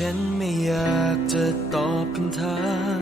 ฉันไม่อยากจะตอบคำถา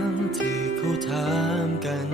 มที่เขาถามกัน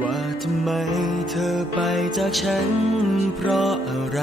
ว่าทำไมเธอไปจากฉันเพราะอะไร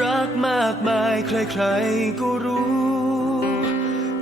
รักมากมายใครๆก็รู้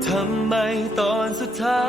ทำไมตอนสุดท้า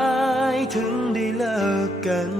ยถึงได้เลิกกัน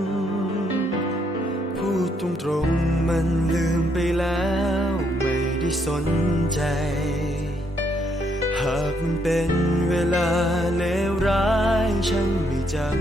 พูดตรงๆมันลืมไปแล้ว ไม่ได้สนใจากมันเป็นเวลาเลวร้ายฉันไม่จำ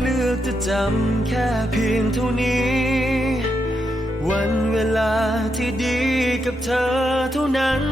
เลือกจะจำแค่เพียงเท่านี้ วันเวลาที่ดีกับเธอเท่านั้น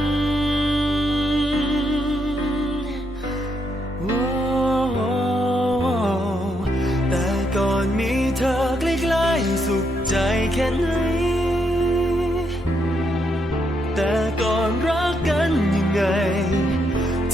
แต่ก่อนมีเธอใกล้ๆสุข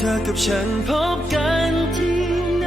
เธอกับฉันพบกันที่ไหน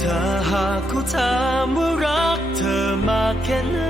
ถ้าหากเขาถามว่ารักเธอมากแค่ไหน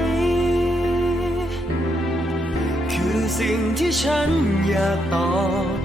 คือสิ่งที่ฉันอยากตอบ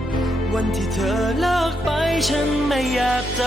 วันที่เธอเลิกไปฉันไม่อยากจ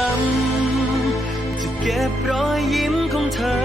ำ จะเก็บรอยยิ้มของเธอ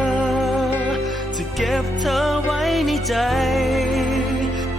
จะเก็บเธอไว้ในใจ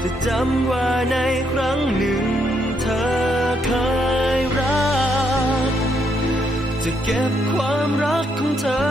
จะจำว่าในครั้งหนึ่ง เก็บความรักของเธอ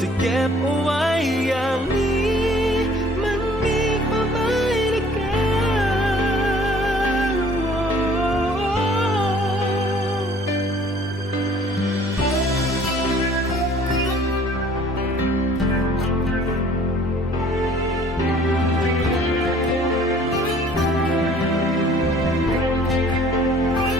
จะเก็บเอาไว้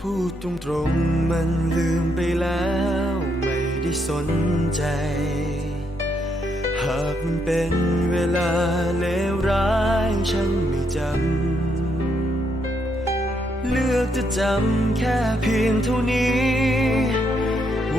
พูดตรงๆมันลืมไปแล้ว ไม่ได้สนใจ หากมันเป็นเวลาเลวร้ายฉันไม่จำ เลือกจะจำแค่เพียงเท่านี้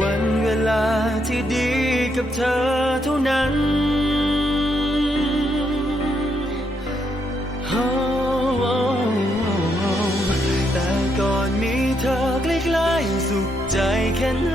วันเวลาที่ดีกับเธอเท่านั้นโสุขใจแค่ไหน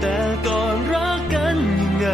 แต่ก่อนรักกันยังไง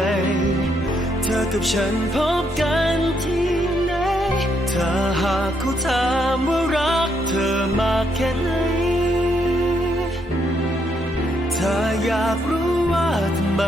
เธอกับฉันพบกันที่ไหน ถ้าหากเขาถามว่ารักเธอมากแค่ไหน ถ้าอยากรู้ว่าทำไม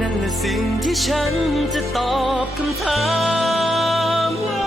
นั่นแหละสิ่งที่ฉันจะตอบคำถามว่า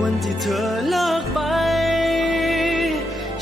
วันที่เธอเลิ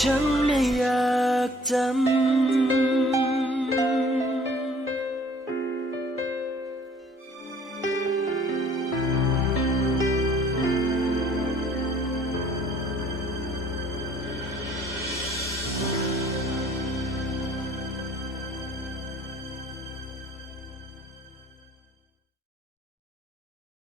ฉันไม่อยากจำ